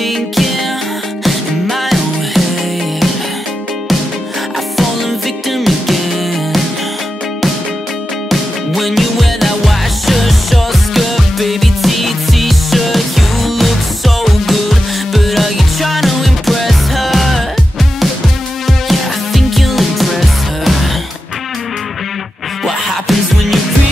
thinking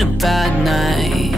having a bad night.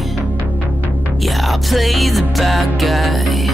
Yeah, I'll play the bad guy.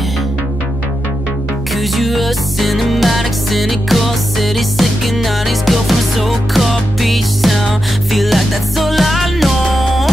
Cause you're a cinematic, cynical city slick and honest girl from a so-called beach town. Feel like that's all I know.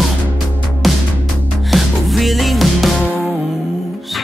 But really, who knows?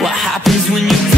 What happens when you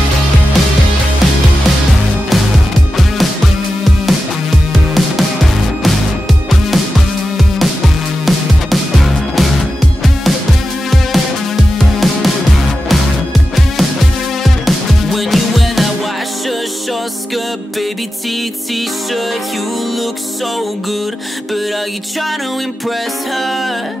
short skirt, baby T t-shirt, you look so good. But are you trying to impress her?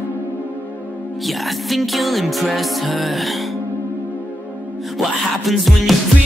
Yeah, I think you'll impress her. What happens when you?